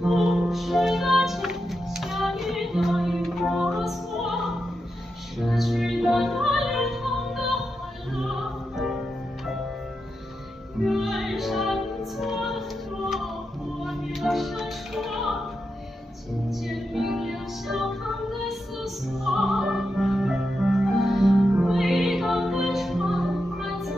都是那脚下的那一条河失去的那流淌的欢乐远山村着火苗闪